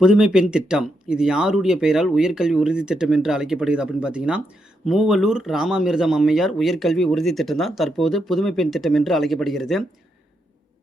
புதுமை பெண் திட்டம். இது யாருடைய பெயரால் உயர்கல்வி உறுதி திட்டம் என்று அழைக்கப்படுகிறது அப்படின்னு பார்த்தீங்கன்னா மூவலூர் ராமாமிர்தம் அம்மையார் உயர்கல்வி உறுதி திட்டம் தான் தற்போது புதுமை பெண் திட்டம் என்று அழைக்கப்படுகிறது.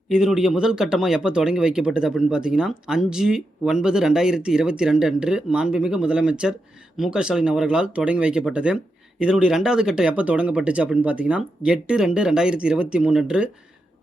இதனுடைய முதல் கட்டமாக எப்போ தொடங்கி வைக்கப்பட்டது அப்படின்னு பார்த்தீங்கன்னா அஞ்சு ஒன்பது ரெண்டாயிரத்தி இருபத்தி ரெண்டு அன்று மாண்புமிகு முதலமைச்சர் மு க ஸ்டாலின் அவர்களால் தொடங்கி வைக்கப்பட்டது. இதனுடைய ரெண்டாவது கட்டம் எப்போ தொடங்கப்பட்டுச்சு அப்படின்னு பார்த்தீங்கன்னா எட்டு ரெண்டு ரெண்டாயிரத்தி இருபத்தி மூணு அன்று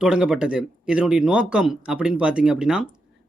தொடங்கப்பட்டது. இதனுடைய நோக்கம் அப்படின்னு பார்த்தீங்க அப்படின்னா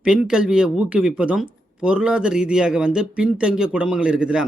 பெண் கல்வியை ஊக்குவிப்பதும் பொருளாதார ரீதியாக வந்து பின்தங்கிய குடும்பங்கள் இருக்குதுல்ல.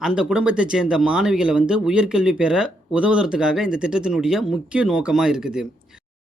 அந்த குடும்பத்தைச் சேர்ந்த மாணவிகளை வந்து உயர்கல்வி பெற உதவுவதற்காக இந்த திட்டத்தினுடைய முக்கிய நோக்கமாக இருக்குது.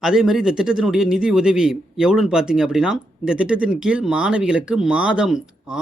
அதேமாதிரி இந்த திட்டத்தினுடைய நிதி உதவி எவ்வளோன்னு பார்த்தீங்க அப்படின்னா இந்த திட்டத்தின் கீழ் மாணவிகளுக்கு மாதம்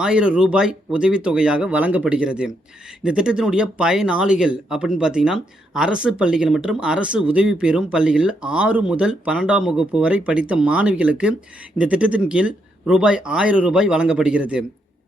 ஆயிரம் ரூபாய் உதவித்தொகையாக வழங்கப்படுகிறது. இந்த திட்டத்தினுடைய பயனாளிகள் அப்படின்னு பார்த்தீங்கன்னா அரசு பள்ளிகள் மற்றும் அரசு உதவி பெறும் பள்ளிகளில் ஆறு முதல் பன்னெண்டாம் வகுப்பு வரை படித்த மாணவிகளுக்கு இந்த திட்டத்தின் கீழ் ரூபாய் ஆயிரம் ரூபாய் வழங்கப்படுகிறது.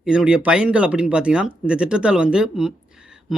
இதனுடைய பயன்கள் அப்படின்னு பார்த்தீங்கன்னா இந்த திட்டத்தால் வந்து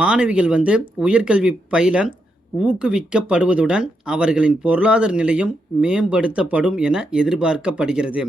மாணவிகள் வந்து உயர்கல்வி பயில ஊக்குவிக்கப்படுவதுடன் அவர்களின் பொருளாதார நிலையும் மேம்படுத்தப்படும் என எதிர்பார்க்கப்படுகிறது.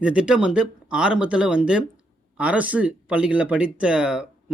இந்த திட்டம் வந்து ஆரம்பத்தில் வந்து அரசு பள்ளிகளில் படித்த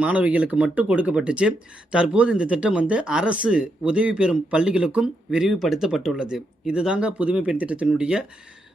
மாணவிகளுக்கு மட்டும் கொடுக்கப்பட்டுச்சு. தற்போது இந்த திட்டம் வந்து அரசு உதவி பெறும் பள்ளிகளுக்கும் விரிவுபடுத்தப்பட்டுள்ளது. இதுதாங்க புதுமை பெண் திட்டத்தினுடைய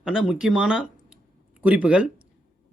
ஆனால் முக்கியமான குறிப்புகள்.